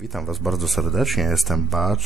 Witam Was bardzo serdecznie, jestem Batch,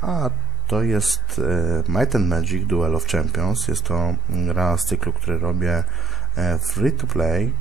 a to jest e, Might and Magic Duel of Champions. Jest to gra z cyklu, który robię e, free to play,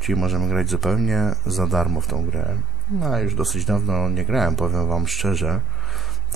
czyli możemy grać zupełnie za darmo w tą grę. No, już dosyć dawno nie grałem, powiem Wam szczerze.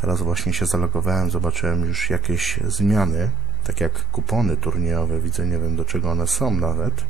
Teraz właśnie się zalogowałem, zobaczyłem już jakieś zmiany, tak jak kupony turniejowe, widzę, nie wiem do czego one są nawet.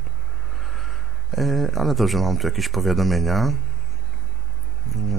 E, ale dobrze, mam tu jakieś powiadomienia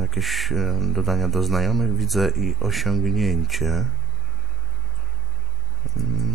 jakieś e, dodania do znajomych widzę i osiągnięcie.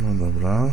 No dobra.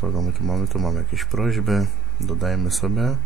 Kogo my tu mamy? Tu mamy jakieś prośby. Dodajemy sobie.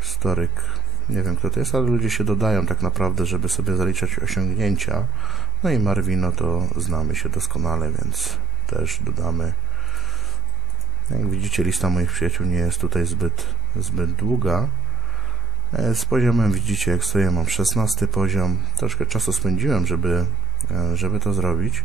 Storyk. Nie wiem kto to jest, ale ludzie się dodają tak naprawdę, żeby sobie zaliczać osiągnięcia. No i Marwino to znamy się doskonale, więc też dodamy. Jak widzicie lista moich przyjaciół nie jest tutaj zbyt, zbyt długa z poziomem widzicie jak stoję, mam 16 poziom. Troszkę czasu spędziłem, żeby, e, żeby to zrobić.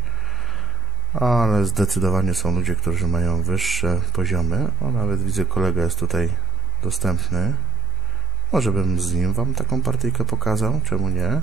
Ale zdecydowanie są ludzie, którzy mają wyższe poziomy. O, nawet widzę kolega jest tutaj dostępny. Może bym z nim Wam taką partyjkę pokazał, czemu nie?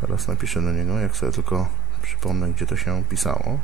Teraz napiszę do niego, jak sobie tylko przypomnę, gdzie to się pisało.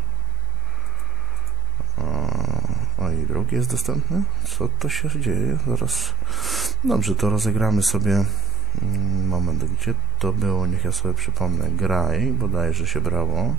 O, i drugi jest dostępny? Co to się dzieje? Zaraz. Dobrze, to rozegramy sobie. Mm, moment, gdzie to było? Niech ja sobie przypomnę. Graj, bodajże się brało.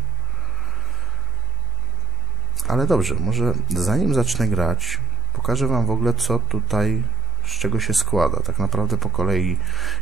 Ale dobrze, może zanim zacznę grać, pokażę Wam w ogóle, co tutaj, z czego się składa. Tak naprawdę po kolei,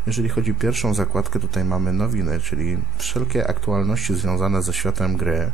jeżeli chodzi o pierwszą zakładkę, tutaj mamy nowiny, czyli wszelkie aktualności związane ze światem gry.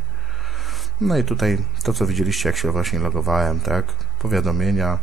No i tutaj to, co widzieliście, jak się właśnie logowałem, tak? Powiadomienia,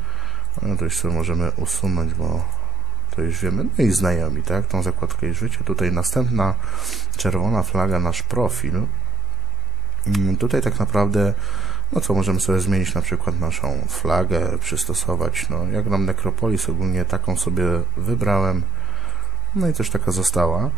no to sobie możemy usunąć, bo to już wiemy. No i znajomi, tak? Tą zakładkę już wiecie. Tutaj następna czerwona flaga, nasz profil. Mm, tutaj tak naprawdę, no co możemy sobie zmienić, na przykład naszą flagę, przystosować. No, jak nam Necropolis ogólnie taką sobie wybrałem. No i też taka została.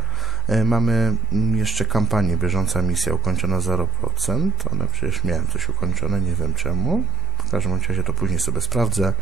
E, mamy jeszcze kampanię bieżąca misja ukończona 0%. One przecież miałem coś ukończone, nie wiem czemu. W każdym razie to później sobie sprawdzę.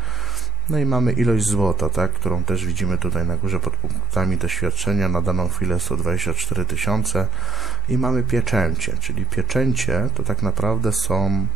No i mamy ilość złota, tak, którą też widzimy tutaj na górze pod punktami doświadczenia. Na daną chwilę 124 tysiące. I mamy pieczęcie, czyli pieczęcie to tak naprawdę są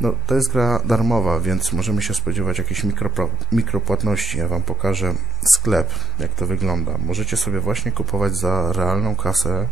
no, to jest gra darmowa, więc możemy się spodziewać jakiejś mikro, mikropłatności. Ja Wam pokażę sklep, jak to wygląda. Możecie sobie właśnie kupować za realną kasę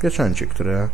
pieczęcie, które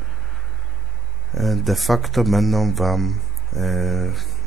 e, de facto będą Wam e,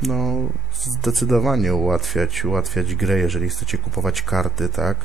no, zdecydowanie ułatwiać, ułatwiać grę, jeżeli chcecie kupować karty, tak?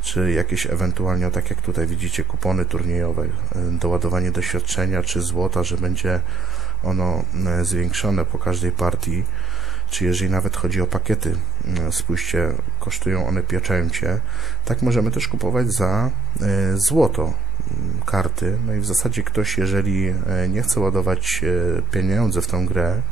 Czy jakieś ewentualnie, tak jak tutaj widzicie, kupony turniejowe, e, doładowanie doświadczenia, czy złota, że będzie ono e, zwiększone po każdej partii, czy jeżeli nawet chodzi o pakiety, e, spójrzcie, kosztują one pieczęcie, tak możemy też kupować za e, złoto karty. No i w zasadzie ktoś, jeżeli nie chce ładować pieniędzy w tą grę,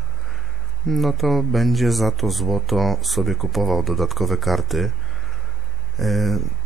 no to będzie za to złoto sobie kupował dodatkowe karty,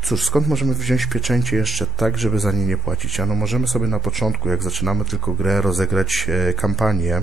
cóż, skąd możemy wziąć pieczęcie jeszcze tak, żeby za nie nie płacić? Ano możemy sobie na początku, jak zaczynamy tylko grę, rozegrać e, kampanię.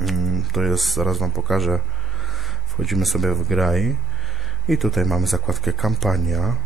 Mm, to jest, zaraz Wam pokażę. Wchodzimy sobie w graj i tutaj mamy zakładkę kampania.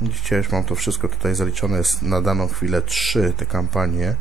Widzicie, już mam to wszystko tutaj zaliczone, jest na daną chwilę trzy te kampanie.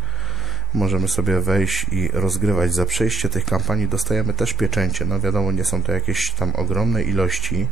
Możemy sobie wejść i rozgrywać. Za przejście tych kampanii dostajemy też pieczęcie. No wiadomo, nie są to jakieś tam ogromne ilości,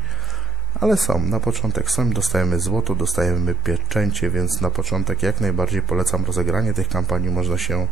ale są. Na początek są, dostajemy złoto, dostajemy pieczęcie, więc na początek jak najbardziej polecam rozegranie tych kampanii. Można się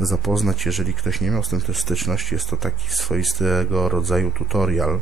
zapoznać, jeżeli ktoś nie miał z tym też styczności. Jest to taki swoistego rodzaju tutorial.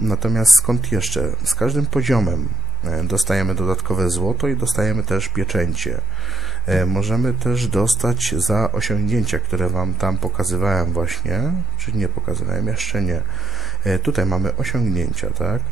Natomiast skąd jeszcze? Z każdym poziomem e, dostajemy dodatkowe złoto i dostajemy też pieczęcie. E, możemy też dostać za osiągnięcia, które Wam tam pokazywałem właśnie, czy nie pokazywałem, jeszcze nie. E, tutaj mamy osiągnięcia, tak?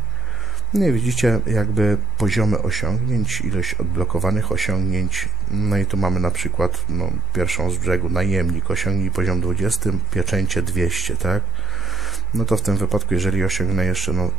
No i widzicie jakby poziomy osiągnięć, ilość odblokowanych osiągnięć. No i tu mamy na przykład no, pierwszą z brzegu najemnik, osiągnij poziom 20, pieczęcie 200, tak? No to w tym wypadku, jeżeli osiągnę jeszcze no,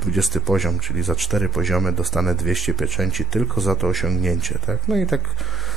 20 poziom, czyli za 4 poziomy dostanę 200 pieczęci tylko za to osiągnięcie, tak? No i tak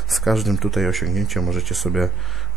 z każdym tutaj osiągnięciem możecie sobie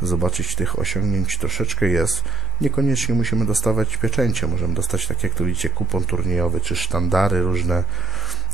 zobaczyć tych osiągnięć troszeczkę jest. Niekoniecznie musimy dostawać pieczęcie, możemy dostać, tak jak tu widzicie, kupon turniejowy, czy sztandary różne,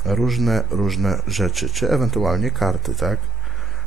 różne, różne rzeczy, czy ewentualnie karty, tak?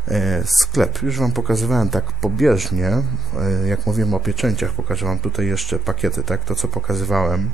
E, sklep. Już Wam pokazywałem tak pobieżnie, e, jak mówiłem o pieczęciach, pokażę Wam tutaj jeszcze pakiety, tak? To, co pokazywałem.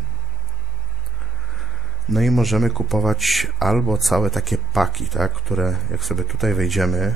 No i możemy kupować albo całe takie paki, tak? Które, jak sobie tutaj wejdziemy,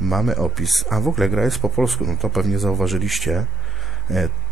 mamy opis. A w ogóle gra jest po polsku, no to pewnie zauważyliście.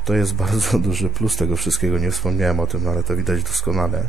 To jest bardzo duży plus tego wszystkiego. Nie wspomniałem o tym, ale to widać doskonale.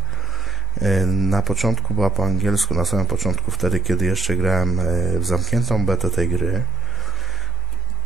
E, na początku była po angielsku, na samym początku, wtedy, kiedy jeszcze grałem e, w zamkniętą betę tej gry.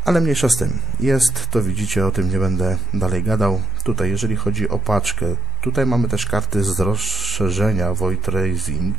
Ale mniejsza z tym. Jest, to widzicie, o tym nie będę dalej gadał. Tutaj, jeżeli chodzi o paczkę, tutaj mamy też karty z rozszerzenia Void Racing.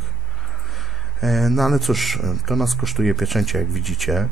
E, no ale cóż, to nas kosztuje pieczęcie, jak widzicie.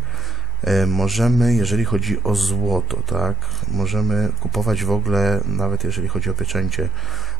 E, możemy, jeżeli chodzi o złoto, tak, możemy kupować w ogóle, nawet jeżeli chodzi o pieczęcie,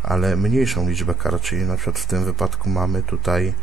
ale mniejszą liczbę kart, czyli na przykład w tym wypadku mamy tutaj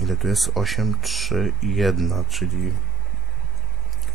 ile tu jest? 8, 3 i 1, czyli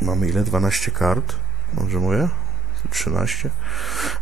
mamy ile? 12 kart, dobrze mówię? 13?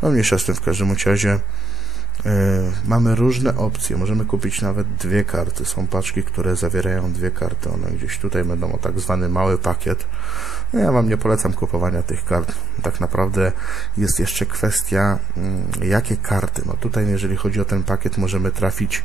No mniejsza z tym w każdym razie mamy różne opcje, możemy kupić nawet dwie karty. Są paczki, które zawierają dwie karty. One gdzieś tutaj będą o tak zwany mały pakiet. No ja Wam nie polecam kupowania tych kart. Tak naprawdę jest jeszcze kwestia, mm, jakie karty. No tutaj, jeżeli chodzi o ten pakiet, możemy trafić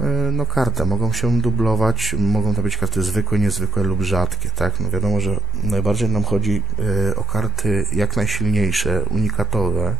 e, no kartę, mogą się dublować, mogą to być karty zwykłe, niezwykłe lub rzadkie, tak? No wiadomo, że najbardziej nam chodzi e, o karty jak najsilniejsze, unikatowe,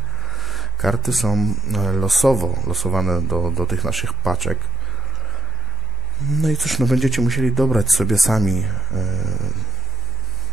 Karty są e, losowo losowane do, do tych naszych paczek. No i cóż, no będziecie musieli dobrać sobie sami e,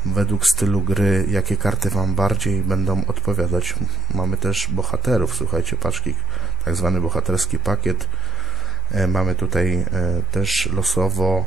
według stylu gry, jakie karty Wam bardziej będą odpowiadać. Mamy też bohaterów, słuchajcie, paczki, tak zwany bohaterski pakiet. E, mamy tutaj e, też losowo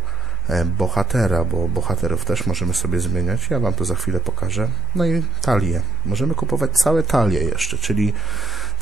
bohatera, bo bohaterów też możemy sobie zmieniać. Ja Wam to za chwilę pokażę. No i talie. Możemy kupować całe talie jeszcze, czyli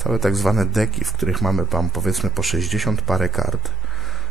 całe tak zwane deki, w których mamy tam powiedzmy po 60 parę kart.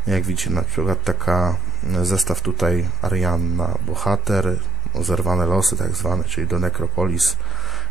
Jak widzicie, na przykład taka e, zestaw tutaj Arianna, bohater, zerwane losy tak zwane, czyli do Necropolis.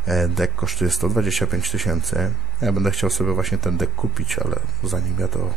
E, dek kosztuje 125 tysięcy. Ja będę chciał sobie właśnie ten dek kupić, ale zanim ja to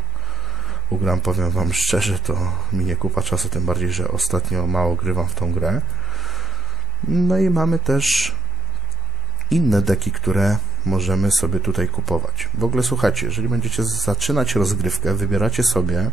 ugram, powiem Wam szczerze, to mi nie kupa czasu, tym bardziej, że ostatnio mało grywam w tą grę. No i mamy też inne deki, które możemy sobie tutaj kupować. W ogóle słuchajcie, jeżeli będziecie zaczynać rozgrywkę, wybieracie sobie e,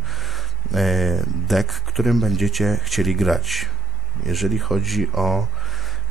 deck, którym będziecie chcieli grać. Jeżeli chodzi o,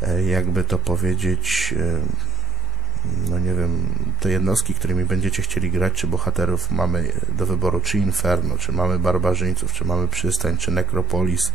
e, jakby to powiedzieć, e, no nie wiem, te jednostki, którymi będziecie chcieli grać, czy bohaterów mamy do wyboru, czy Inferno, czy mamy Barbarzyńców, czy mamy Przystań, czy Necropolis,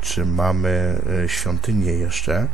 czy mamy Świątynię jeszcze,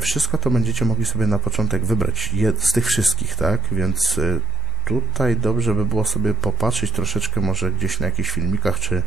wszystko to będziecie mogli sobie na początek wybrać z tych wszystkich, tak? Więc y, tutaj dobrze by było sobie popatrzeć troszeczkę może gdzieś na jakichś filmikach, czy y,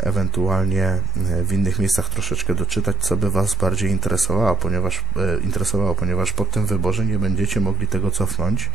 ewentualnie y, w innych miejscach troszeczkę doczytać, co by Was bardziej interesowało, ponieważ, interesowało, ponieważ po tym wyborze nie będziecie mogli tego cofnąć.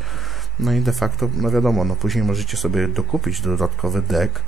No i de facto, no wiadomo, no później możecie sobie dokupić dodatkowy deck,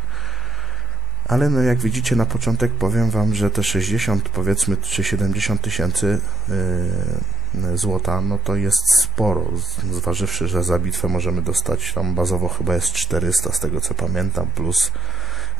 ale no jak widzicie na początek powiem Wam, że te 60 powiedzmy czy 70 tysięcy yy, złota, no to jest sporo, zważywszy, że za bitwę możemy dostać tam bazowo chyba jest 400 z tego co pamiętam, plus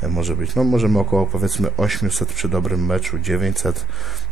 yy, może być, no możemy około powiedzmy 800 przy dobrym meczu, 900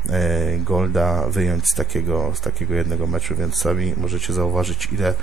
yy, golda wyjąć z takiego, z takiego jednego meczu, więc sami możecie zauważyć ile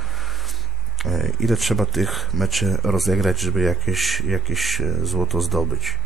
yy, ile trzeba tych meczy rozegrać, żeby jakieś, jakieś złoto zdobyć.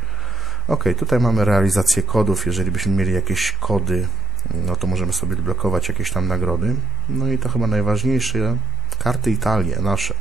Ok, tutaj mamy realizację kodów. Jeżeli byśmy mieli jakieś kody, no to możemy sobie blokować jakieś tam nagrody. No i to chyba najważniejsze, karty Italie, nasze.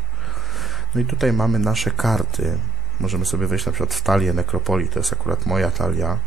No i tutaj mamy nasze karty. Możemy sobie wejść na przykład w talię Nekropolii, to jest akurat moja talia.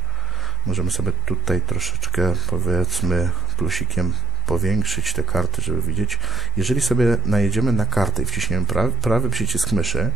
Możemy sobie tutaj troszeczkę, powiedzmy, plusikiem powiększyć te karty, żeby widzieć. Jeżeli sobie najedziemy na kartę i wciśniemy prawy, prawy przycisk myszy,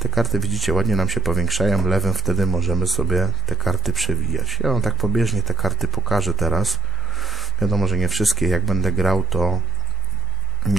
te karty widzicie ładnie nam się powiększają, lewym wtedy możemy sobie te karty przewijać. Ja Wam tak pobieżnie te karty pokażę teraz. Wiadomo, że nie wszystkie. Jak będę grał, to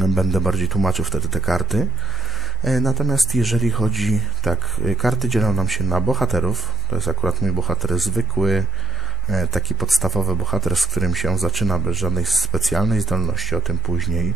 będę bardziej tłumaczył wtedy te karty. E, natomiast jeżeli chodzi, tak, e, karty dzielą nam się na bohaterów. To jest akurat mój bohater zwykły, e, taki podstawowy bohater, z którym się zaczyna bez żadnej specjalnej zdolności, o tym później.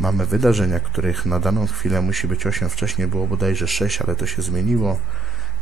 Mamy wydarzenia, których na daną chwilę musi być 8, wcześniej było bodajże 6, ale to się zmieniło.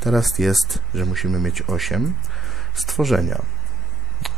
Teraz jest, że musimy mieć 8 stworzenia.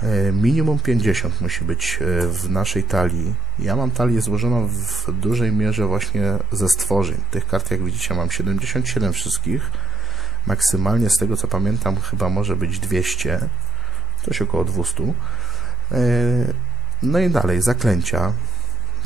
E, minimum 50 musi być e, w naszej talii. Ja mam talię złożoną w dużej mierze właśnie ze stworzeń. Tych kart, jak widzicie, mam 77 wszystkich. Maksymalnie, z tego co pamiętam, chyba może być 200. Coś około 200. E, no i dalej, zaklęcia.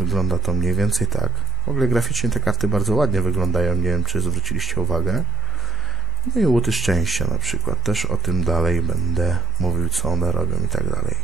Wygląda to mniej więcej tak. W ogóle graficznie te karty bardzo ładnie wyglądają. Nie wiem, czy zwróciliście uwagę. No i łuty szczęścia na przykład. Też o tym dalej będę mówił, co one robią i tak dalej.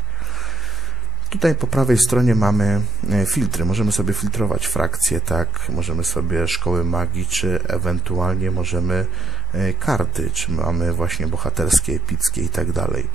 Tutaj po prawej stronie mamy e, filtry. Możemy sobie filtrować frakcje, tak, możemy sobie szkoły magii, czy ewentualnie możemy e, karty, czy mamy właśnie bohaterskie, epickie i tak dalej.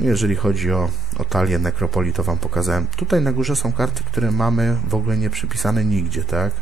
Jeżeli chodzi o, o talię nekropolii, to Wam pokazałem. Tutaj na górze są karty, które mamy w ogóle nie przypisane nigdzie, tak?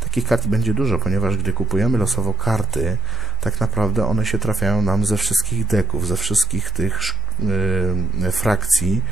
Takich kart będzie dużo, ponieważ gdy kupujemy losowo karty, tak naprawdę one się trafiają nam ze wszystkich deków, ze wszystkich tych yy, frakcji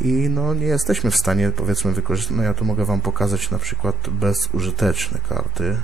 i no nie jesteśmy w stanie powiedzmy wykorzystać, no ja tu mogę Wam pokazać na przykład bezużyteczne karty,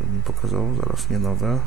bym pokazał, zaraz nie nowe,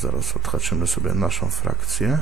zaraz odhaczymy sobie naszą frakcję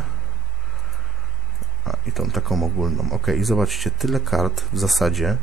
A, i tą taką ogólną ok, i zobaczcie, tyle kart w zasadzie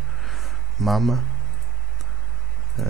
mam E,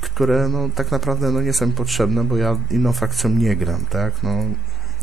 które no, tak naprawdę no, nie są mi potrzebne, bo ja inną frakcją nie gram, tak? No,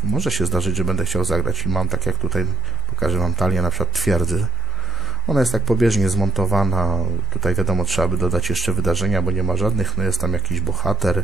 może się zdarzyć, że będę chciał zagrać i mam, tak jak tutaj pokażę Wam talię na przykład twierdzy. Ona jest tak pobieżnie zmontowana, tutaj wiadomo trzeba by dodać jeszcze wydarzenia, bo nie ma żadnych, no jest tam jakiś bohater,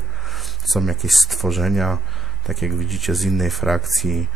są jakieś stworzenia, tak jak widzicie z innej frakcji.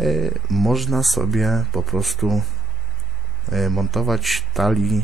E, można sobie po prostu e, montować talii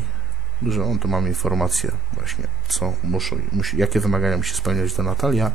że on tu mam informację właśnie, co muszą, musi, jakie wymagania musi spełniać ta Natalia.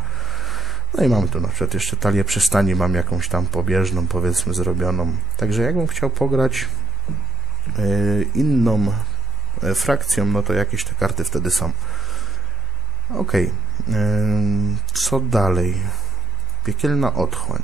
No i mamy tu na przykład jeszcze talię przystani, mam jakąś tam pobieżną, powiedzmy, zrobioną. Także jakbym chciał pograć y, inną frakcją, no to jakieś te karty wtedy są. Ok, co dalej? Piekielna otchłań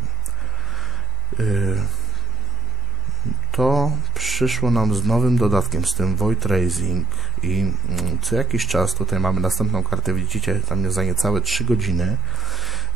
to przyszło nam z nowym dodatkiem, z tym Void Racing i mm, co jakiś czas, tutaj mamy następną kartę, widzicie, tam jest za niecałe 3 godziny,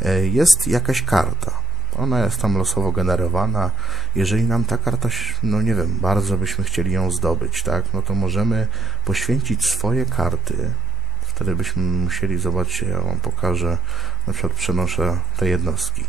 e, jest jakaś karta. Ona jest tam losowo generowana. Jeżeli nam ta karta, no nie wiem, bardzo byśmy chcieli ją zdobyć, tak, no to możemy poświęcić swoje karty. Wtedy byśmy musieli, zobaczcie, ja Wam pokażę, na przykład przenoszę te jednostki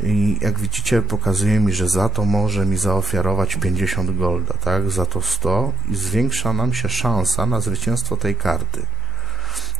i jak widzicie pokazuje mi, że za to może mi zaofiarować 50 golda, tak, za to 100 i zwiększa nam się szansa na zwycięstwo tej karty.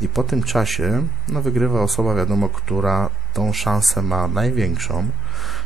I po tym czasie no, wygrywa osoba, wiadomo, która tą szansę ma największą,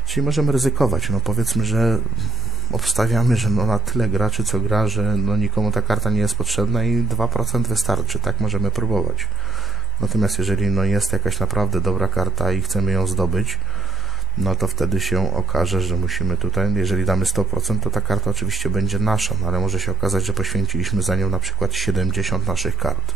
czyli możemy ryzykować. No powiedzmy, że obstawiamy, że no, na tyle graczy co gra, że no, nikomu ta karta nie jest potrzebna i 2% wystarczy, tak możemy próbować. Natomiast jeżeli no, jest jakaś naprawdę dobra karta i chcemy ją zdobyć, no to wtedy się okaże, że musimy tutaj, jeżeli damy 100%, to ta karta oczywiście będzie nasza, no ale może się okazać, że poświęciliśmy za nią na przykład 70 naszych kart.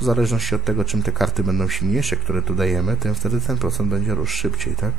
W zależności od tego, czym te karty będą silniejsze, które tu dajemy, tym wtedy ten procent będzie rósł szybciej, tak?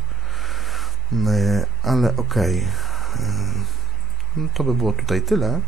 No, ale okej. Okay. No, to by było tutaj tyle.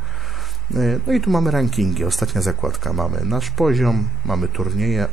No i tu mamy rankingi, ostatnia zakładka. Mamy nasz poziom, mamy turnieje,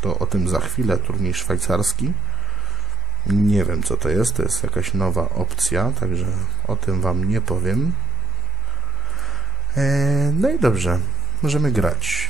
to o tym za chwilę, turniej szwajcarski. Nie wiem co to jest, to jest jakaś nowa opcja, także o tym Wam nie powiem. E, no i dobrze, możemy grać.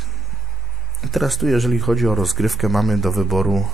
Teraz tu, jeżeli chodzi o rozgrywkę, mamy do wyboru,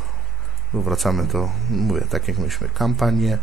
wracamy do, mówię, tak jak myśmy, kampanię,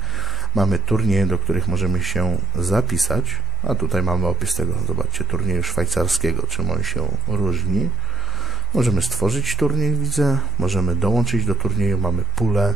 mamy turnieje, do których możemy się zapisać, a tutaj mamy opis tego, zobaczcie, turnieju szwajcarskiego, czym on się różni. Możemy stworzyć turniej, widzę, możemy dołączyć do turnieju, mamy pulę,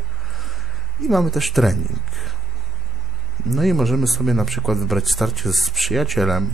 i mamy też trening. No i możemy sobie na przykład wybrać starcie z przyjacielem.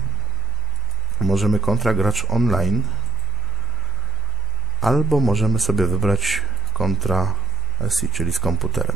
Możemy kontra gracz online. Albo możemy sobie wybrać kontra SI, czyli z komputerem.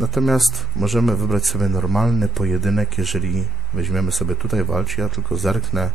Natomiast możemy wybrać sobie normalny pojedynek, jeżeli weźmiemy sobie tutaj walcz. Ja tylko zerknę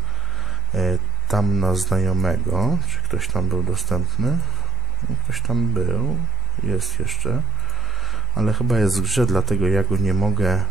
e, tam na znajomego, czy ktoś tam był dostępny. Ktoś tam był, jest jeszcze ale chyba jest w grze, dlatego ja go nie mogę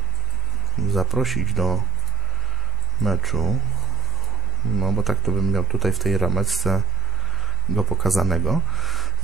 zaprosić do meczu. No bo tak to bym miał tutaj w tej rameczce go pokazanego.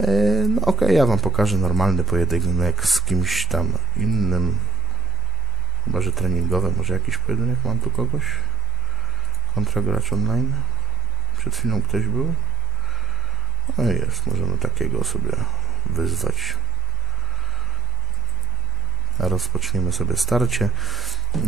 E, no okay, ja wam pokażę normalny pojedynek z kimś tam innym. Chyba, że treningowy, może jakiś pojedynek, mam tu kogoś? Kontra gracz online. Przed chwilą ktoś był. No jest, możemy takiego sobie wyzwać. Rozpoczniemy sobie starcie.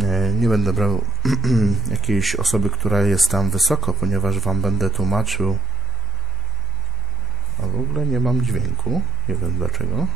E, nie będę brał jakiejś osoby, która jest tam wysoko, ponieważ Wam będę tłumaczył. A w ogóle nie mam dźwięku. Nie wiem dlaczego.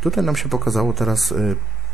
Tutaj nam się pokazało teraz e,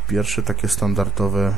pierwsze takie standardowe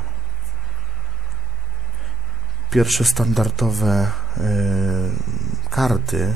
pierwsze standardowe yy, karty.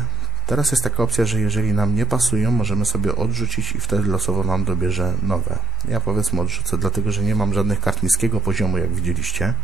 Teraz jest taka opcja, że jeżeli nam nie pasują, możemy sobie odrzucić i wtedy losowo nam dobierze nowe. Ja powiedzmy odrzucę, dlatego że nie mam żadnych kart niskiego poziomu, jak widzieliście.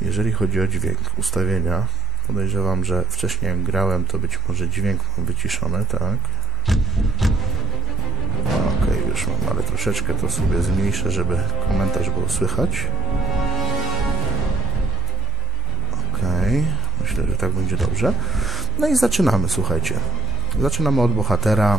Jeżeli chodzi o dźwięk, ustawienia, podejrzewam, że wcześniej jak grałem, to być może dźwięk mam wyciszony, tak? Ok, już mam, ale troszeczkę to sobie zmniejszę, żeby komentarz było słychać. Okej, myślę, że tak będzie dobrze. No i zaczynamy, słuchajcie. Zaczynamy od bohatera.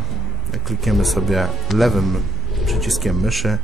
Klikniemy sobie lewym przyciskiem myszy.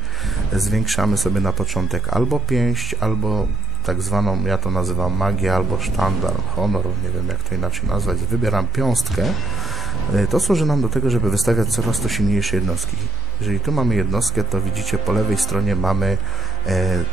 Zwiększamy sobie na początek albo pięść, albo tak zwaną, ja to nazywam magię, albo sztandar, honor, nie wiem jak to inaczej nazwać. Wybieram piąstkę. To służy nam do tego, żeby wystawiać coraz to silniejsze jednostki. Jeżeli tu mamy jednostkę, to widzicie po lewej stronie mamy e,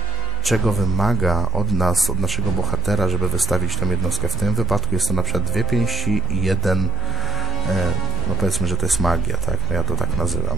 czego wymaga od nas, od naszego bohatera, żeby wystawić tę jednostkę. W tym wypadku jest to na przykład dwie pięści i jeden, e, no powiedzmy, że to jest magia, tak, no ja to tak nazywam.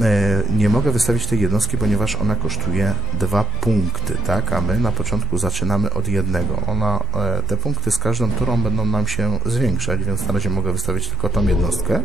E, nie mogę wystawić tej jednostki, ponieważ ona kosztuje dwa punkty, tak, a my na początku zaczynamy od jednego. Ona, e, te punkty z każdą turą będą nam się zwiększać, więc na razie mogę wystawić tylko tą jednostkę.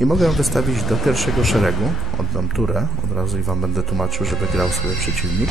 I mogę ją wystawić do pierwszego szeregu, oddam turę, od razu i Wam będę tłumaczył, żeby grał sobie przeciwnik.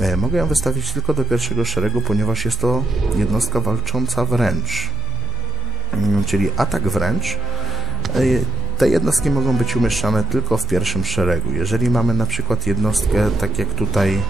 E, mogę ją wystawić tylko do pierwszego szeregu, ponieważ jest to jednostka walcząca wręcz, mm, czyli atak wręcz. E, te jednostki mogą być umieszczane tylko w pierwszym szeregu. Jeżeli mamy na przykład jednostkę, tak jak tutaj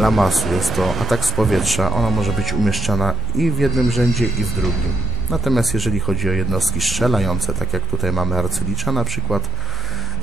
Lamasu, jest to atak z powietrza, ona może być umieszczana i w jednym rzędzie, i w drugim. Natomiast jeżeli chodzi o jednostki strzelające, tak jak tutaj mamy arcylicza na przykład,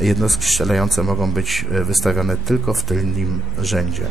jednostki strzelające mogą być e, wystawione tylko w tylnym rzędzie.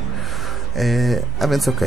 E, a więc ok,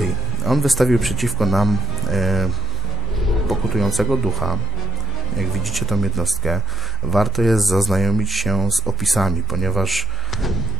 on wystawił przeciwko nam e, pokutującego ducha. Jak widzicie tą jednostkę, warto jest zaznajomić się z opisami, ponieważ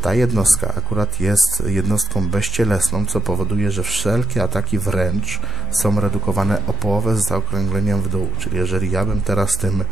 ta jednostka akurat jest jednostką bezcielesną, co powoduje, że wszelkie ataki wręcz są redukowane o połowę z zaokrągleniem w dół. Czyli jeżeli ja bym teraz tym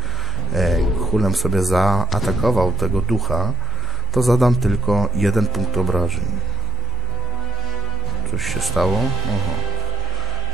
e, kulem sobie zaatakował tego ducha, to zadam tylko jeden punkt obrażeń. Coś się stało? Oho.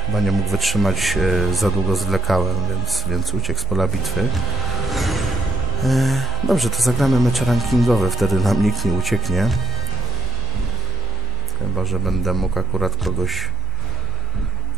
Chyba nie mógł wytrzymać, e, za długo zwlekałem, więc, więc uciekł z pola bitwy. E, dobrze, to zagramy mecz rankingowy, wtedy nam nikt nie ucieknie. Chyba, że będę mógł akurat kogoś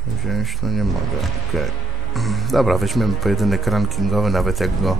wziąć, no nie mogę. Okay. Dobra, weźmiemy pojedynek rankingowy, nawet jak go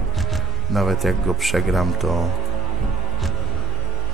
nawet jak go przegram, to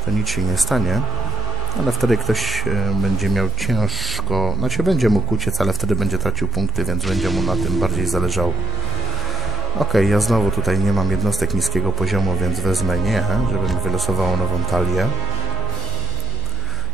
to nic się nie stanie ale wtedy ktoś e, będzie miał ciężko, znaczy będzie mógł uciec, ale wtedy będzie tracił punkty, więc będzie mu na tym bardziej zależało. Ok, ja znowu tutaj nie mam jednostek niskiego poziomu, więc wezmę nie, żeby mi wylosowało nową talię.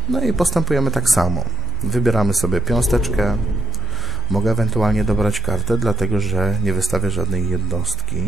No i postępujemy tak samo. Wybieramy sobie piąsteczkę. Mogę ewentualnie dobrać kartę, dlatego że nie wystawię żadnej jednostki.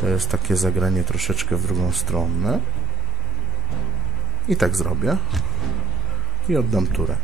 To jest takie zagranie troszeczkę w drugą stronę. I tak zrobię. I oddam turę.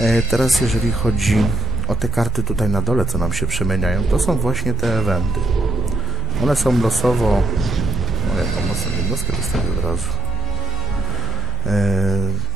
E, teraz jeżeli chodzi o te karty tutaj na dole, co nam się przemieniają, to są właśnie te eventy. One są losowo... No jaką mocną jednostkę dostawię od razu. E,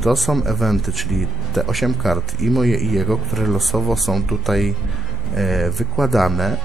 to są eventy, czyli te 8 kart i moje i jego, które losowo są tutaj e, wykładane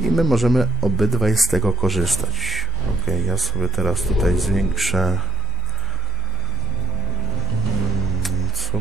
i my możemy obydwaj z tego korzystać. Ok, ja sobie teraz tutaj zwiększę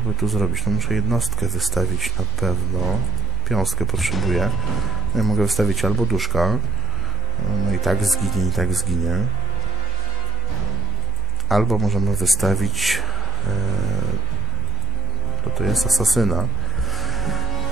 by tu zrobić? No muszę jednostkę wystawić na pewno. Piąstkę potrzebuję. No i mogę wystawić albo duszka. No i tak zginie, i tak zginie. Albo możemy wystawić... E, to to jest asasyna.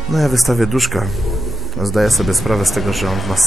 No ja wystawię duszka. Zdaję sobie sprawę z tego, że on w,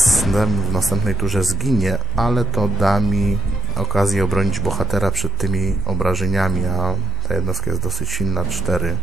w następnej turze zginie, ale to da mi okazję obronić bohatera przed tymi obrażeniami, a ta jednostka jest dosyć silna, 4.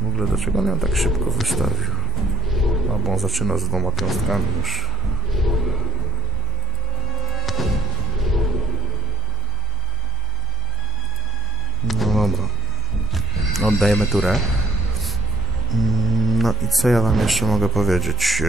W ogóle dlaczego on ją tak szybko wystawił? No bo on zaczyna z dwoma piąstkami już. No dobra. Oddajemy turę. Mm, No i co ja wam jeszcze mogę powiedzieć?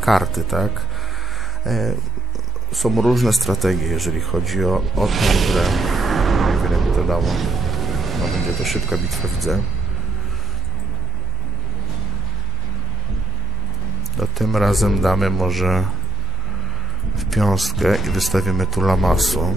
Karty, tak? E, Są różne strategie, jeżeli chodzi o, o tę grę. Niewiele mi to dało. No będzie to szybka bitwa, widzę. To tym razem damy może w piąstkę i wystawimy tu Lamasu.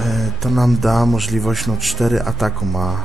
E, To nam da możliwość, no 4 ataku ma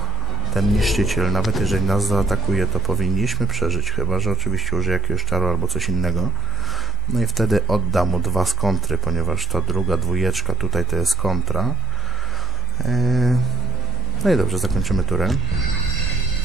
ten niszczyciel. Nawet jeżeli nas zaatakuje, to powinniśmy przeżyć, chyba że oczywiście użyje jakiegoś czaru albo coś innego. No i wtedy odda mu dwa z kontry, ponieważ ta druga dwójeczka tutaj to jest kontra. E, No i dobrze, zakończymy turę.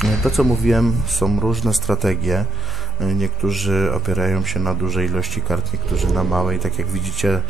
E, To, co mówiłem, są różne strategie. E, Niektórzy opierają się na dużej ilości kart, niektórzy na małej. Tak jak widzicie,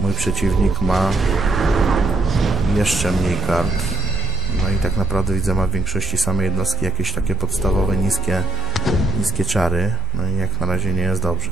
mój przeciwnik ma jeszcze mniej kart. No i tak naprawdę widzę, ma w większości same jednostki jakieś takie podstawowe, niskie, niskie czary. No i jak na razie nie jest dobrze.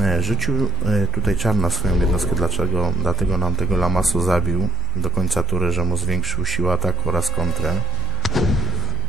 E, Rzucił e, tutaj czar na swoją jednostkę, dlaczego? Dlatego nam tego Lamasu zabił do końca tury, że mu zwiększył siłę ataku oraz kontrę.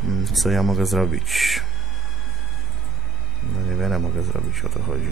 Mm, Co ja mogę zrobić? No niewiele mogę zrobić, o to chodzi.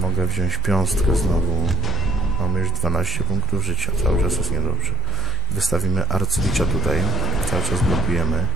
Mogę wziąć piąstkę znowu. Mamy już 12 punktów życia, cały czas jest niedobrze. Wystawimy arcybicza tutaj, cały czas blokujemy.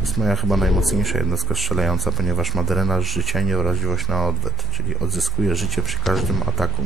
Jest moja chyba najmocniejsza jednostka strzelająca, ponieważ ma drenaż życia i niewrażliwość na odwet, czyli odzyskuje życie przy każdym ataku.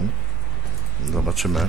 Zobaczymy,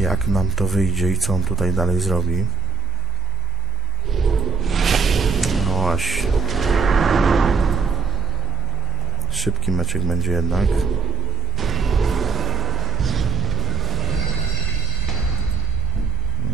jak nam to wyjdzie i co on tutaj dalej zrobi. No właśnie. Szybki meczek będzie jednak.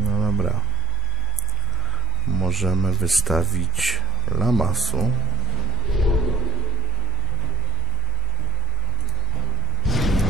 No dobra. Możemy wystawić Lamasu.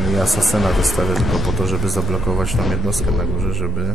No i Asasyna wystawię tylko po to, żeby zablokować tą jednostkę na górze, żeby...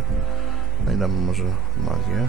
No i może magię.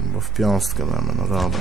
Bo w piąstkę damy, no dobra.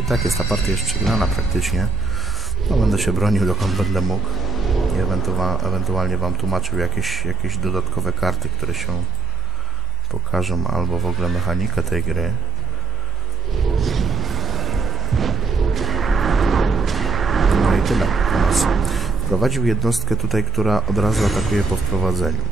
I tak jest, ta partia już przegrana praktycznie. No będę się bronił dokąd będę mógł. I ewentualnie Wam tłumaczył jakieś, jakieś dodatkowe karty, które się pokażą, albo w ogóle mechanikę tej gry. No i tyle. Wprowadził jednostkę tutaj, która od razu atakuje po wprowadzeniu.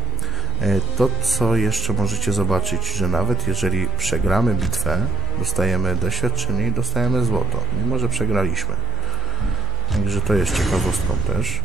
E, To, co jeszcze możecie zobaczyć, że nawet jeżeli przegramy bitwę, dostajemy doświadczenie i dostajemy złoto, mimo że przegraliśmy. Także to jest ciekawostką też.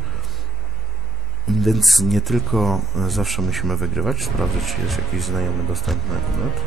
Więc nie tylko e, zawsze musimy wygrywać, sprawdzić, czy jest jakiś znajomy dostępny akurat.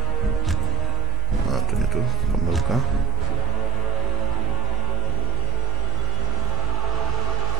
A, to nie tu, pomyłka.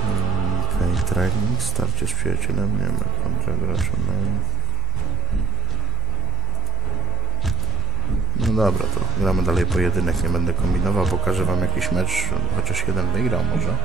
Mm, Okej, training, starcie z przyjacielem, nie wiem, kontra gracza, no. No dobra, to gramy dalej pojedynek, nie będę kombinował, pokażę wam jakiś mecz, chociaż jeden wygrał może.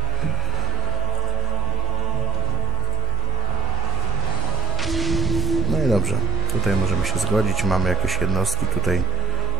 No i dobrze, tutaj możemy się zgodzić, mamy jakieś jednostki tutaj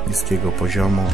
niskiego poziomu.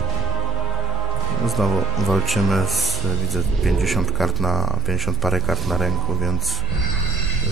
Znowu walczymy z, widzę, 50 kart na, 50 parę kart na ręku, więc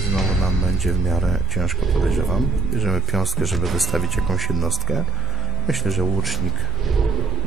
znowu nam będzie w miarę ciężko, podejrzewam. Bierzemy piąstkę, żeby wystawić jakąś jednostkę. Myślę, że łucznik,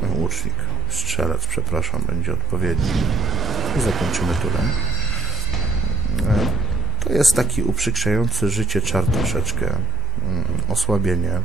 no, łucznik, strzelec, przepraszam, będzie odpowiedni. I zakończymy turę. E, To jest taki uprzykrzający życie czar troszeczkę, osłabienie.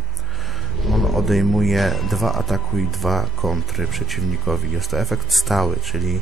On odejmuje dwa ataku i dwa kontry przeciwnikowi. Jest to efekt stały, czyli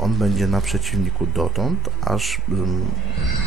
on będzie na przeciwniku dotąd, aż um,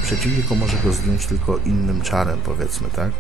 przeciwnik może go zdjąć tylko innym czarem, powiedzmy, tak?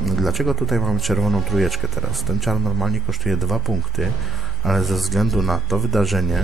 Dlaczego tutaj mamy czerwoną trójeczkę teraz? Ten czar normalnie kosztuje dwa punkty, ale ze względu na to wydarzenie,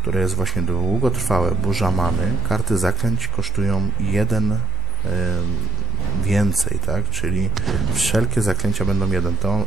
które jest właśnie długotrwałe, burza many, karty zaklęć kosztują jeden em, więcej, tak? Czyli wszelkie zaklęcia będą jeden. To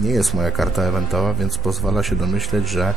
nie jest moja karta eventowa, więc pozwala się domyśleć, że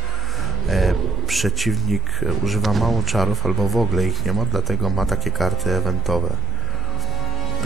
e, przeciwnik używa mało czarów albo w ogóle ich nie ma, dlatego ma takie karty eventowe.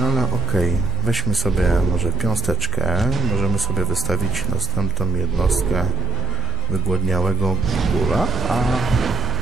Ale okej, okay. weźmy sobie może piąsteczkę, możemy sobie wystawić następną jednostkę wygłodniałego góra, a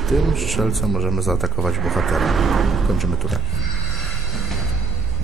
tym strzelcem możemy zaatakować bohatera. Kończymy turę.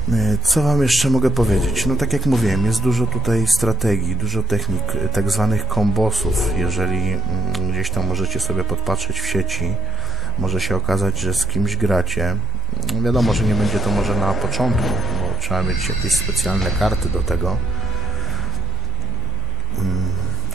E, co Wam jeszcze mogę powiedzieć? No tak jak mówiłem, jest dużo tutaj strategii, dużo technik, e, tak zwanych kombosów. Jeżeli mm, gdzieś tam możecie sobie podpatrzeć w sieci, może się okazać, że z kimś gracie. Wiadomo, że nie będzie to może na początku, bo trzeba mieć jakieś specjalne karty do tego. Mm,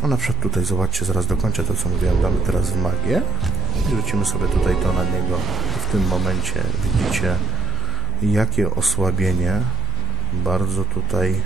a na przykład tutaj, zobaczcie, zaraz dokończę to, co mówiłem, damy teraz w magię rzucimy sobie tutaj to na niego. W tym momencie widzicie jakie osłabienie bardzo tutaj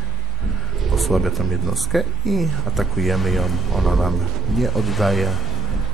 osłabia tą jednostkę i atakujemy ją, ona nam nie oddaje,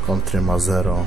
kontry ma 0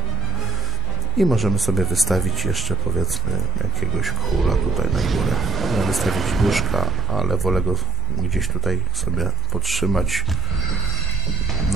i możemy sobie wystawić jeszcze powiedzmy jakiegoś króla tutaj na górę. Można wystawić duszka, ale wolę go gdzieś tutaj sobie podtrzymać,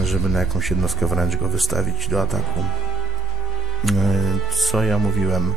żeby na jakąś jednostkę wręcz go wystawić do ataku. E, co ja mówiłem?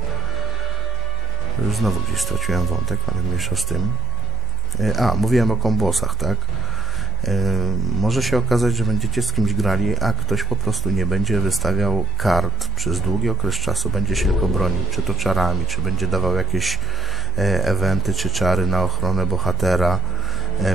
Znowu gdzieś straciłem wątek, ale mniejsza z tym. E, a, mówiłem o kombosach, tak? E, może się okazać, że będziecie z kimś grali, a ktoś po prostu nie będzie wystawiał kart przez długi okres czasu, będzie się tylko bronił, czy to czarami, czy będzie dawał jakieś e, eventy, czy czary na ochronę bohatera,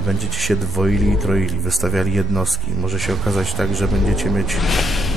będziecie się dwoili i troili, wystawiali jednostki. Może się okazać tak, że będziecie mieć,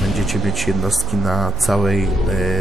będziecie mieć jednostki na całej,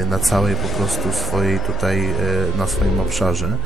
e, na całej po prostu swojej tutaj, e, na swoim obszarze.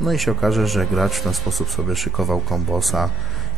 No i się okaże, że gracz w ten sposób sobie szykował kombosa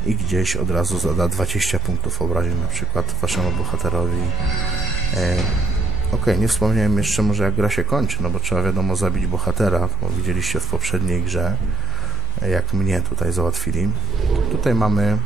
i gdzieś od razu zada 20 punktów obrażeń na przykład waszemu bohaterowi. Ok, nie wspomniałem jeszcze może jak gra się kończy, no bo trzeba wiadomo zabić bohatera, bo widzieliście w poprzedniej grze jak mnie tutaj załatwili. Tutaj mamy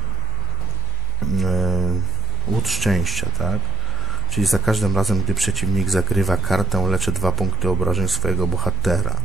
yy, łód szczęścia, tak? Czyli za każdym razem, gdy przeciwnik zakrywa kartę, leczę dwa punkty obrażeń swojego bohatera.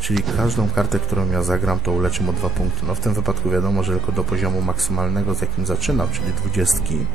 Czyli każdą kartę, którą ja zagram, to uleczy mu dwa punkty. No w tym wypadku wiadomo, że tylko do poziomu maksymalnego, z jakim zaczynał, czyli dwudziestki.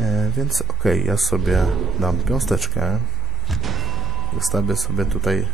E, więc ok, ja sobie dam piąsteczkę. Zostawię sobie tutaj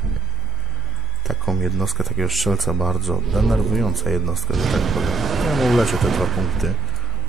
taką jednostkę, takiego strzelca bardzo denerwująca jednostka, że tak powiem. Ja mu uleczę te dwa punkty,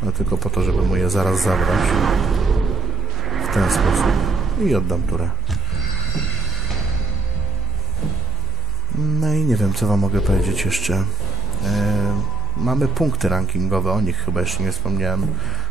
ale tylko po to, żeby mu je zaraz zabrać w ten sposób i oddam turę. No i nie wiem, co Wam mogę powiedzieć jeszcze. E, mamy punkty rankingowe, o nich chyba jeszcze nie wspomniałem.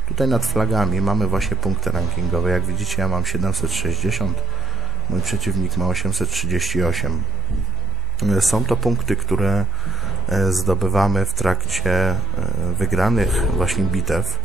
Tutaj nad flagami mamy właśnie punkty rankingowe. Jak widzicie, ja mam 760, mój przeciwnik ma 838. Są to punkty, które e, zdobywamy w trakcie e, wygranych właśnie bitew,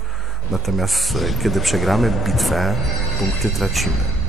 natomiast e, kiedy przegramy bitwę, punkty tracimy.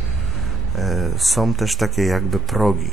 Są też takie jakby progi,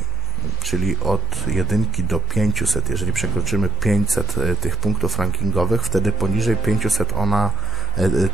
czyli od 1 do 500, jeżeli przekroczymy 500 tych punktów rankingowych, wtedy poniżej 500 ona,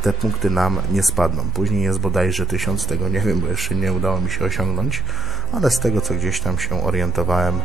te punkty nam nie spadną. Później jest bodajże 1000, tego nie wiem, bo jeszcze nie udało mi się osiągnąć, ale z tego co gdzieś tam się orientowałem,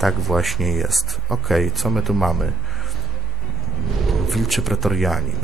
tak właśnie jest. Ok, co my tu mamy? Wilczy Pretorianin,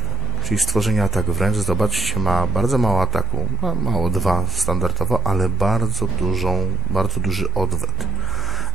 czyli stworzenie ataku wręcz. Zobaczcie, ma bardzo mało ataku, ma mało dwa standardowo, ale bardzo dużą, bardzo duży odwet.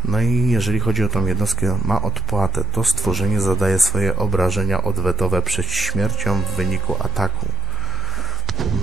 No i jeżeli chodzi o tą jednostkę, ma odpłatę. To stworzenie zadaje swoje obrażenia odwetowe przed śmiercią w wyniku ataku.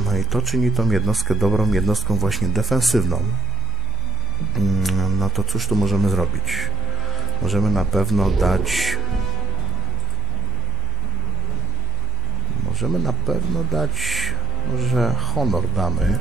No i to czyni tą jednostkę dobrą jednostką właśnie defensywną. Mm, no to cóż tu możemy zrobić? Możemy na pewno dać możemy na pewno dać może honor damy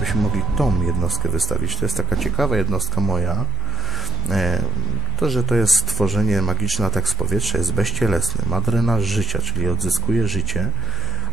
byśmy mogli tą jednostkę wystawić. To jest taka ciekawa jednostka moja. E, to, że to jest stworzenie magiczne atak z powietrza jest bezcielesny ma drenaż życia, czyli odzyskuje życie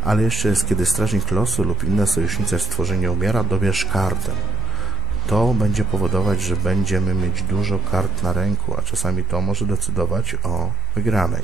ale jeszcze jest, kiedy strażnik losu lub inne sojusznicze stworzenie umiera, dobierz kartę to będzie powodować, że będziemy mieć dużo kart na ręku, a czasami to może decydować o wygranej.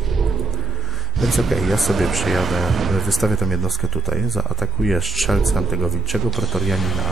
Więc ok, ja sobie przyjadę, wystawię tą jednostkę tutaj, zaatakuję strzelcem tego wilczego pretorianina,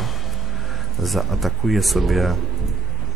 zaatakuję sobie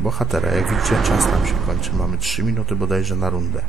bohatera. Jak widzicie, czas nam się kończy, mamy 3 minuty bodajże na rundę.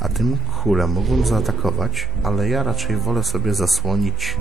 a tym kulem mogą zaatakować, ale ja raczej wolę sobie zasłonić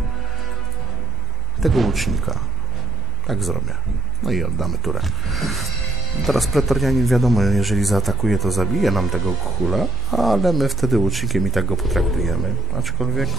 tego łucznika. Tak zrobię. No i oddamy turę. Teraz pretorianin wiadomo, jeżeli zaatakuje, to zabije nam tego kula, ale my wtedy łucznikiem i tak go potraktujemy. Aczkolwiek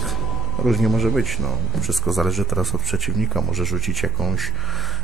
różnie może być. No, wszystko zależy teraz od przeciwnika. Może rzucić jakąś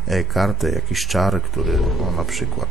e, kartę, jakiś czar, który no, na przykład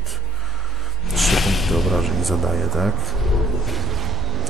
trzy punkty obrażeń zadaje, tak?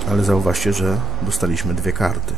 Ale zauważcie, że dostaliśmy dwie karty.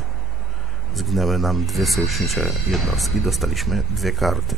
Zginęły nam dwie sojusznicze jednostki, dostaliśmy dwie karty.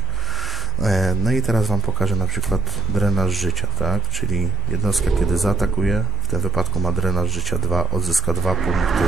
E, no i teraz Wam pokażę na przykład drenaż życia, tak? Czyli jednostka, kiedy zaatakuje, w tym wypadku ma drenaż życia 2, odzyska 2 punkty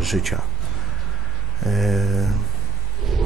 życia. E,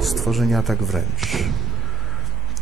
stworzenie atak wręcz.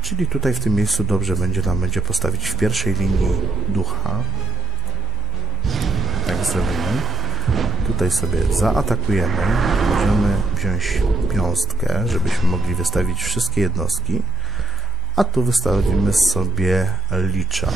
Czyli tutaj w tym miejscu dobrze będzie nam będzie postawić w pierwszej linii ducha. Tak zrobimy. Tutaj sobie zaatakujemy. Możemy wziąć piąstkę, żebyśmy mogli wystawić wszystkie jednostki. A tu wystawimy sobie licza.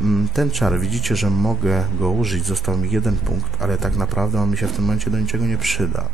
Mm, ten czar, widzicie, że mogę go użyć, został mi jeden punkt, ale tak naprawdę on mi się w tym momencie do niczego nie przyda.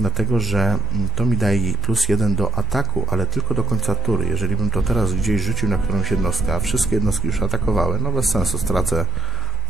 Dlatego, że mm, to mi daje plus jeden do ataku, ale tylko do końca tury. Jeżeli bym to teraz gdzieś rzucił na którąś jednostkę, a wszystkie jednostki już atakowały, no bez sensu, stracę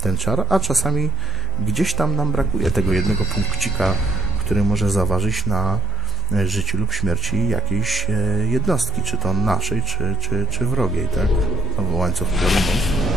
ten czar, a czasami gdzieś tam nam brakuje tego jednego punkcika, który może zaważyć na życiu lub śmierci jakiejś e, jednostki, czy to naszej, czy, czy, czy wrogiej, tak? Znowu łańcuch piorunów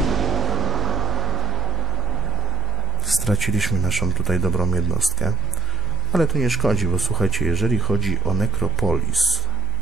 straciliśmy naszą tutaj dobrą jednostkę. Ale to nie szkodzi, bo słuchajcie, jeżeli chodzi o Necropolis,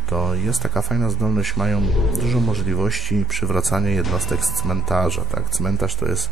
to jest taka fajna zdolność, mają dużo możliwości przywracania jednostek z cmentarza, tak? Cmentarz to jest,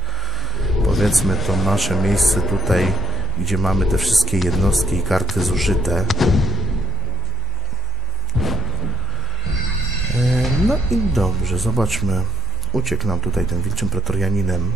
powiedzmy, to nasze miejsce tutaj, gdzie mamy te wszystkie jednostki i karty zużyte. No i dobrze, zobaczmy. Uciekł nam tutaj ten wilczym pretorianinem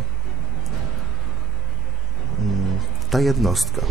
ta jednostka,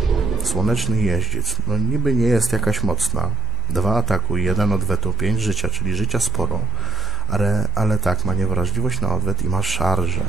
słoneczny jeździec, no niby nie jest jakaś mocna. Dwa ataku, jeden odwetu, pięć życia, czyli życia sporo, ale, ale tak, ma niewrażliwość na odwet i ma szarże.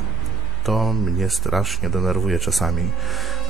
To mnie strasznie denerwuje czasami.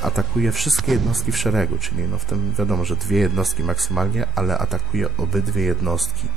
Atakuje wszystkie jednostki w szeregu, czyli no w tym wiadomo, że dwie jednostki maksymalnie, ale atakuje obydwie jednostki.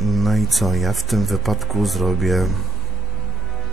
No i co, ja w tym wypadku zrobię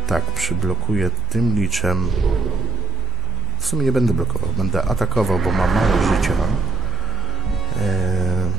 tak, przyblokuję tym liczem w sumie nie będę blokował, będę atakował, bo ma mało życia. Eee,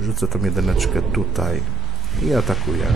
rzucę tą jedyneczkę tutaj i atakuję.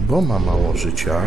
Bo ma mało życia.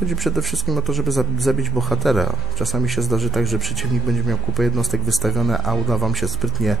Chodzi przede wszystkim o to, żeby zabić bohatera. Czasami się zdarzy tak, że przeciwnik będzie miał kupę jednostek wystawione, a uda wam się sprytnie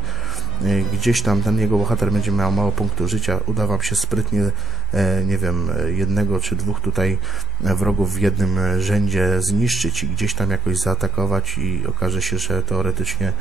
e, gdzieś tam ten jego bohater będzie miał mało punktów życia, uda wam się sprytnie, e, nie wiem, jednego czy dwóch tutaj wrogów w jednym rzędzie zniszczyć i gdzieś tam jakoś zaatakować i okaże się, że teoretycznie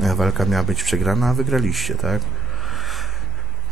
walka miała być przegrana, a wygraliście, tak?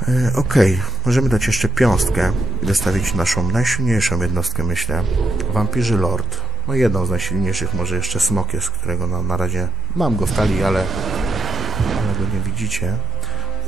E, ok, możemy dać jeszcze piąstkę i wystawić naszą najsilniejszą jednostkę, myślę. Wampirzy Lord. No jedną z najsilniejszych, może jeszcze smok jest, którego na, na razie mam go w talii, ale, ale go nie widzicie.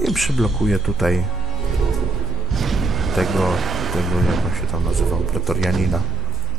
I przyblokuję tutaj tego, tego jak on się tam nazywał, pretorianina.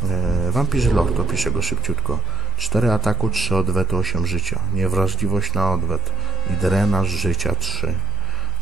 E, Wampirzy Lord, opiszę go szybciutko. 4 ataku, 3 odwetu, 8 życia. Niewrażliwość na odwet. I drenaż życia 3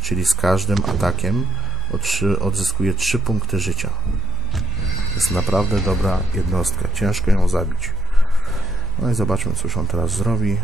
czyli z każdym atakiem odzyskuje 3 punkty życia. To jest naprawdę dobra jednostka, ciężko ją zabić. No i zobaczmy, cóż on teraz zrobi.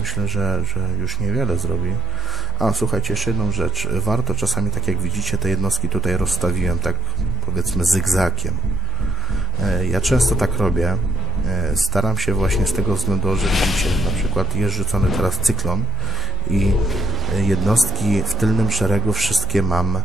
Myślę, że, że już niewiele zrobi. A, słuchajcie, jeszcze jedną rzecz. Warto czasami, tak jak widzicie, te jednostki tutaj rozstawiłem, tak powiedzmy zygzakiem. E, ja często tak robię. E, staram się właśnie z tego względu, że widzicie, na przykład jest rzucony teraz cyklon i jednostki w tylnym szeregu wszystkie mam e,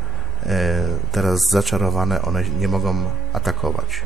teraz zaczarowane, one nie mogą atakować.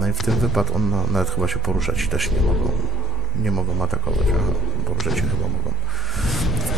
No i w tym wypadku on nawet chyba się poruszać też nie mogą. Nie mogą atakować, aha, się chyba mogą.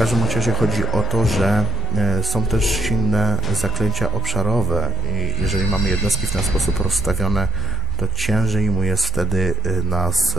Każdym razie chodzi o to, że e, są też silne zaklęcia obszarowe i jeżeli mamy jednostki w ten sposób rozstawione, to ciężej mu jest wtedy e, nas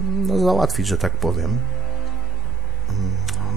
no, załatwić, że tak powiem.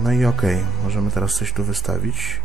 No i okej, okay, możemy teraz coś tu wystawić.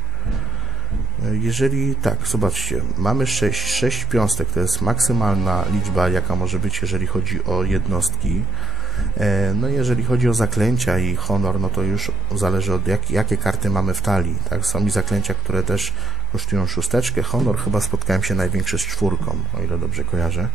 Jeżeli tak, zobaczcie, mamy 6, 6 piąstek, to jest maksymalna liczba, jaka może być, jeżeli chodzi o jednostki. E, no jeżeli chodzi o zaklęcia i honor, no to już zależy od jak, jakie karty mamy w talii. Tak? Są i zaklęcia, które też kosztują szósteczkę. Honor chyba spotkałem się największy z czwórką, o ile dobrze kojarzę.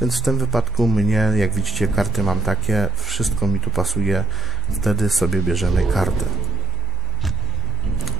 Więc w tym wypadku mnie, jak widzicie, karty mam takie, wszystko mi tu pasuje, wtedy sobie bierzemy kartę.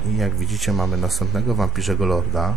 I jak widzicie, mamy następnego wampirzego lorda.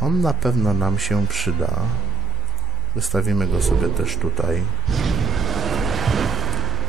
On na pewno nam się przyda. Wystawimy go sobie też tutaj.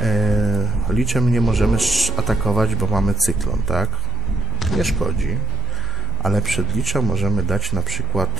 Eee, liczem nie możemy atakować, bo mamy cyklon, tak? Nie szkodzi. Ale przed liczem możemy dać na przykład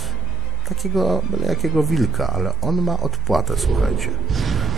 takiego jakiego wilka, ale on ma odpłatę, słuchajcie.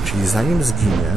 Czyli zanim zginie,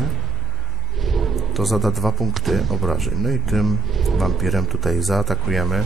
to zada dwa punkty obrażeń. No i tym wampirem tutaj zaatakujemy.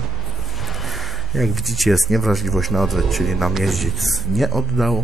Jak widzicie jest niewrażliwość na odwet, czyli nam jeździec nie oddał.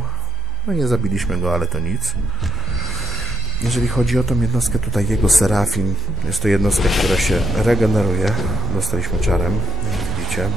No nie zabiliśmy go, ale to nic. Jeżeli chodzi o tą jednostkę tutaj, jego Serafin, jest to jednostka, która się regeneruje. Dostaliśmy czarem, jak widzicie.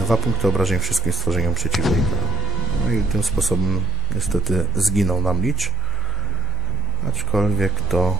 Dwa punkty obrażeń wszystkim stworzeniom przeciwnika. No i tym sposobem niestety zginął nam licz. Aczkolwiek to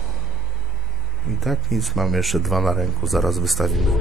i tak nic, mamy jeszcze dwa na ręku, zaraz wystawimy.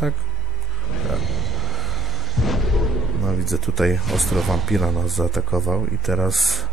Tak? Tak. No widzę tutaj ostro wampira nas zaatakował i teraz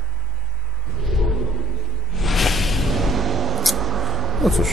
no cóż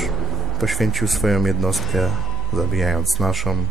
poświęcił swoją jednostkę zabijając naszą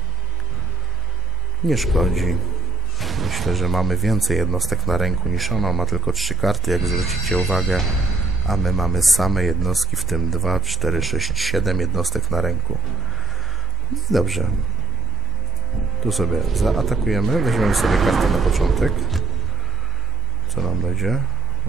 nie szkodzi myślę, że mamy więcej jednostek na ręku niż ona ma tylko trzy karty jak zwrócicie uwagę a my mamy same jednostki, w tym 2, 4, 6, 7 jednostek na ręku. Dobrze. Tu sobie zaatakujemy, weźmiemy sobie kartę na początek. Co nam będzie?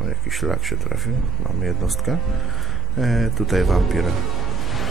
O, jakiś lak się trafił. Mamy jednostkę. E, tutaj wampir,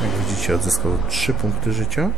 jak widzicie, odzyskał 3 punkty życia.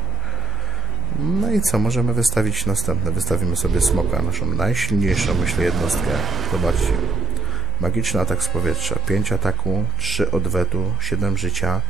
No i co? Możemy wystawić następne. Wystawimy sobie smoka, naszą najsilniejszą, myślę, jednostkę. Zobaczcie. Magiczny atak z powietrza, 5 ataku, 3 odwetu, 7 życia,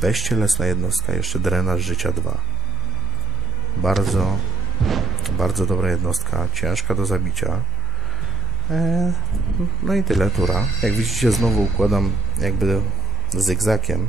bezcielesna jednostka, jeszcze drenaż życia 2. Bardzo, bardzo dobra jednostka, ciężka do zabicia. Eee, no i tyle, tura. Jak widzicie, znowu układam jakby zygzakiem.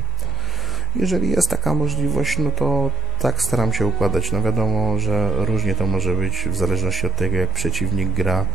Jeżeli jest taka możliwość, no to tak staram się układać. No wiadomo, że różnie to może być w zależności od tego, jak przeciwnik gra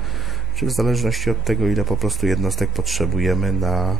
czy w zależności od tego, ile po prostu jednostek potrzebujemy na,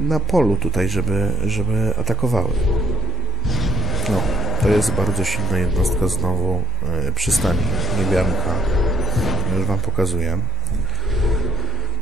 na polu tutaj, żeby, żeby atakowały. No, to jest bardzo silna jednostka znowu e, przystani, niebianka. Już Wam pokazuję.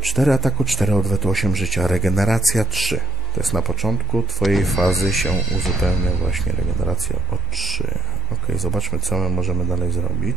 4 ataku, 4 odwetu, 8 życia, regeneracja 3. To jest na początku Twojej fazy się uzupełnia właśnie regeneracja o 3. Ok, zobaczmy co my możemy dalej zrobić.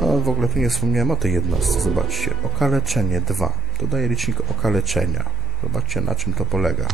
A w ogóle tu nie wspomniałem o tej jednostce. Zobaczcie, okaleczenie 2. Dodaje licznik okaleczenia. Zobaczcie na czym to polega.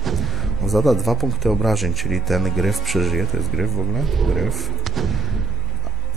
On zada dwa punkty obrażeń, czyli ten gryf przeżyje. To jest gryf w ogóle? Gryf.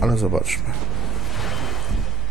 Ale zobaczmy.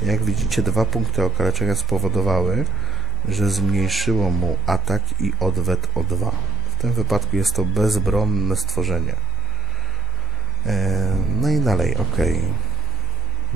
Jak widzicie, dwa punkty okaleczenia spowodowały, że zmniejszyło mu atak i odwet o 2. W tym wypadku jest to bezbronne stworzenie. No i dalej, ok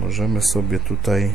możemy sobie tutaj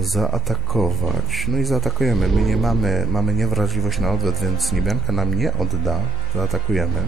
zaatakować. No i zaatakujemy. My nie mamy, mamy niewrażliwość na odwet, więc niebianka nam nie odda. Zaatakujemy.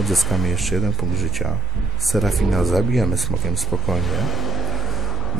Odzyskamy jeszcze jeden punkt życia. Serafina zabijamy smokiem spokojnie.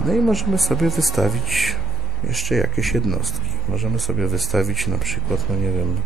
No i możemy sobie wystawić jeszcze jakieś jednostki. Możemy sobie wystawić na przykład, no nie wiem,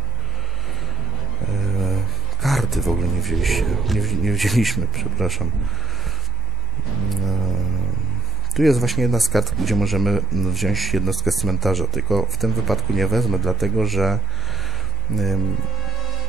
e, karty w ogóle nie wzięliście. Nie, nie wzięliśmy, przepraszam. E, tu jest właśnie jedna z kart, gdzie możemy wziąć jednostkę z cmentarza, tylko w tym wypadku nie wezmę, dlatego że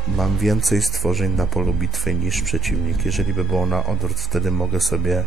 mam więcej stworzeń na polu bitwy niż przeciwnik. Jeżeli by było na odwrót, wtedy mogę sobie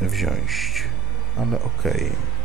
wziąć. Ale okej. Okay.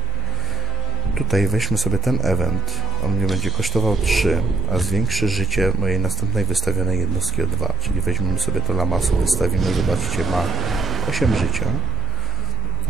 Tutaj weźmy sobie ten event. On mnie będzie kosztował 3, a zwiększy życie mojej następnej wystawionej jednostki o 2. Czyli weźmiemy sobie to lamasu, wystawimy, zobaczcie, ma 8 życia.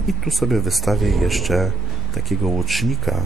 I tu sobie wystawię jeszcze takiego łucznika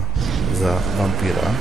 za wampira.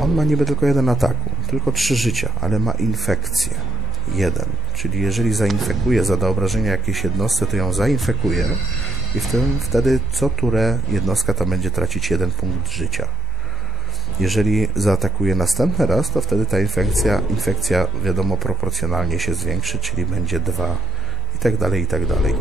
On ma niby tylko jeden ataku, tylko trzy życia, ale ma infekcję. Jeden. Czyli jeżeli zainfekuje, zada obrażenia jakiejś jednostce, to ją zainfekuje i w tym wtedy co turę jednostka ta będzie tracić jeden punkt życia. Jeżeli zaatakuje następny raz, to wtedy ta infekcja, infekcja wiadomo proporcjonalnie się zwiększy, czyli będzie dwa i tak dalej, i tak dalej.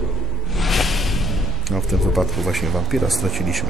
No, w tym wypadku właśnie wampira straciliśmy.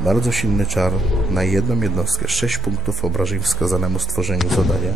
Bardzo silny czar na jedną jednostkę. 6 punktów obrażeń wskazanemu stworzeniu zadania.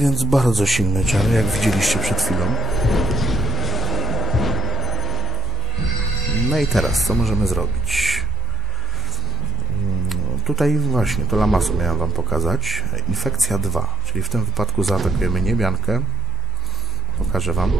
Więc bardzo silny czar, jak widzieliście przed chwilą. No i teraz, co możemy zrobić? Mm, tutaj właśnie, to lamasu miałem Wam pokazać. Infekcja 2, czyli w tym wypadku zaatakujemy niebiankę. Pokażę Wam.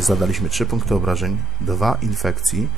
Zadaliśmy 3 punkty obrażeń, 2 infekcji,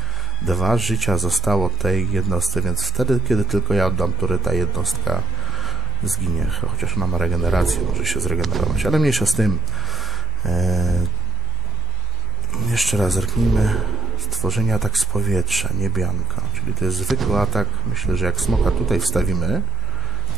2 życia zostało tej jednostce, więc wtedy, kiedy tylko ja oddam tury, ta jednostka zginie. Chociaż ona ma regenerację, może się zregenerować, ale mniejsza z tym. Eee, jeszcze raz zerknijmy. Stworzenie atak z powietrza, niebianka. Czyli to jest zwykły atak. Myślę, że jak smoka tutaj wstawimy,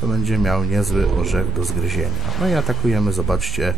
to będzie miał niezły orzech do zgryzienia. No i atakujemy, zobaczcie,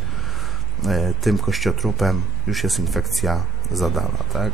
e, tym kościotrupem już jest infekcja zadana, tak?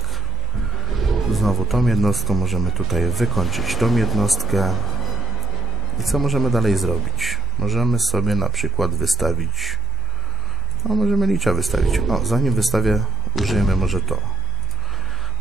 Znowu tą jednostką możemy tutaj wykończyć tą jednostkę. I co możemy dalej zrobić? Możemy sobie na przykład wystawić no, możemy licza wystawić. O, zanim wystawię, użyjemy może to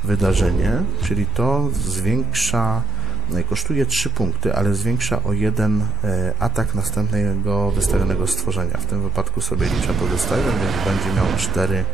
wydarzenie, czyli to zwiększa, no kosztuje 3 punkty, ale zwiększa o jeden e, atak następnego wystawionego stworzenia. W tym wypadku sobie licza to wystawię, więc będzie miał 4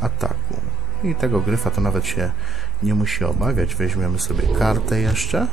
ataku. I tego gryfa to nawet się nie musi obawiać. Weźmiemy sobie kartę jeszcze.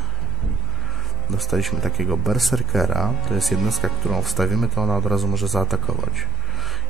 Dostaliśmy takiego berserkera. To jest jednostka, którą wstawimy, to ona od razu może zaatakować.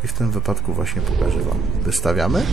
I w tym wypadku właśnie pokażę Wam. Wystawiamy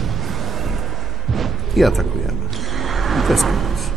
i atakujemy. I to jest koniec.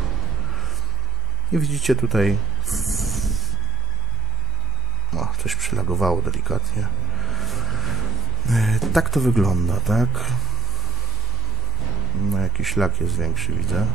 I widzicie tutaj o, coś przylagowało delikatnie. E, tak to wygląda, tak? No, jakiś lak jest większy, widzę.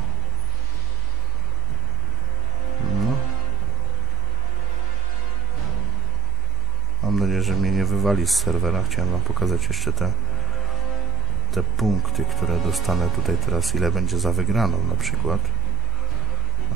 No. Mam nadzieję, że mnie nie wywali z serwera. Chciałem Wam pokazać jeszcze te, te punkty, które dostanę tutaj teraz, ile będzie za wygraną na przykład.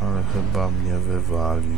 Ale chyba mnie wywali.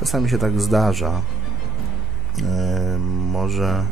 Czasami się tak zdarza. Yy, może...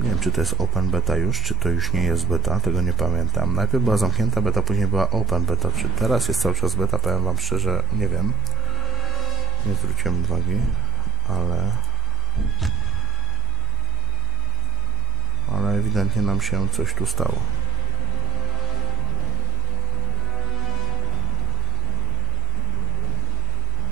Nie wiem, czy to jest open beta już, czy to już nie jest beta, tego nie pamiętam. Najpierw była zamknięta beta, później była open beta. Czy teraz jest cały czas beta? Powiem Wam szczerze, nie wiem. Nie zwróciłem uwagi, ale ale ewidentnie nam się coś tu stało.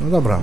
No dobra.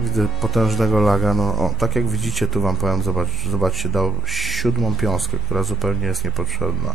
Widzę potężnego laga. No, o, tak jak widzicie, tu wam powiem, zobacz, zobaczcie, dał siódmą piąskę, która zupełnie jest niepotrzebna.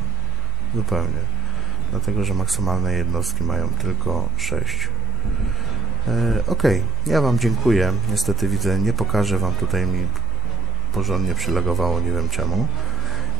Zupełnie. Dlatego, że maksymalne jednostki mają tylko 6. E, ok, ja Wam dziękuję. Niestety widzę, nie pokażę Wam tutaj mi porządnie przylegowało, nie wiem czemu.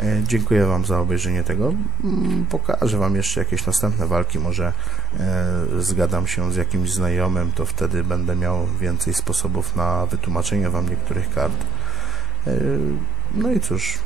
E, dziękuję Wam za obejrzenie tego. Mm, pokażę Wam jeszcze jakieś następne walki. Może e, zgadam się z jakimś znajomym, to wtedy będę miał więcej sposobów na wytłumaczenie Wam niektórych kart. No i cóż,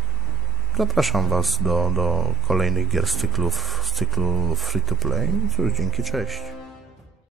zapraszam Was do, do kolejnych gier z, cyklów, z cyklu Free to Play. Cóż, dzięki, cześć.